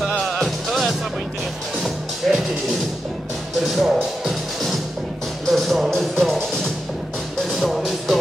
Ah, essa foi interessante. Hey, let's. Let's go, let's go. Let's go, let's go.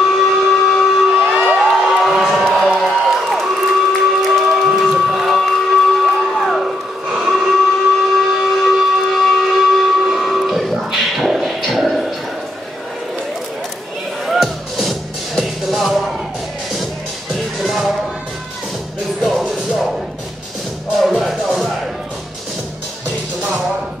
Power.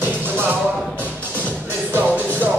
Need the power. Let's go, let's go.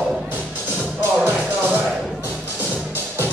All right, all right.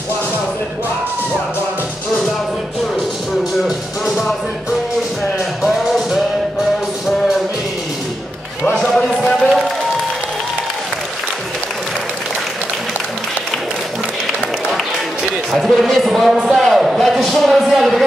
One thousand one, one one, two thousand two, two two, two thousand three, and all that goes for me. Ваши аплодисменты. Интересно. А теперь вместе по стайл. Дайте шум, друзья, для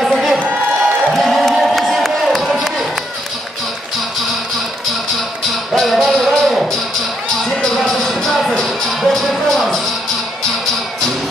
Isaac, Richard Phillips.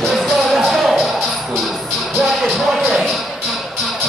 Let's go, let's go. Work it, work it.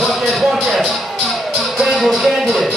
Work it, work it. Dangle, dangle.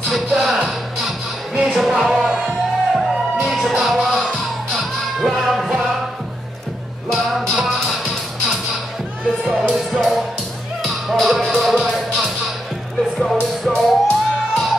Sit down. Knees to power. Knees to power. Round, round. Round, round. Let's go, let's go. Alright, alright. Let's go, let's go.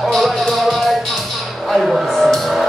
Alright, alright. I want to see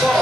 go.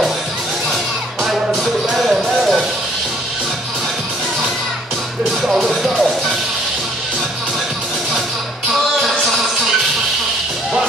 One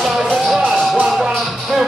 one, two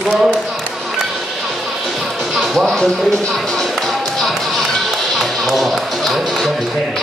thousand One, two, three. Опа. Кэнди, кэнди, окей.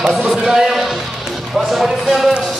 Спасибо, свидаем. Ваши аплодисменты.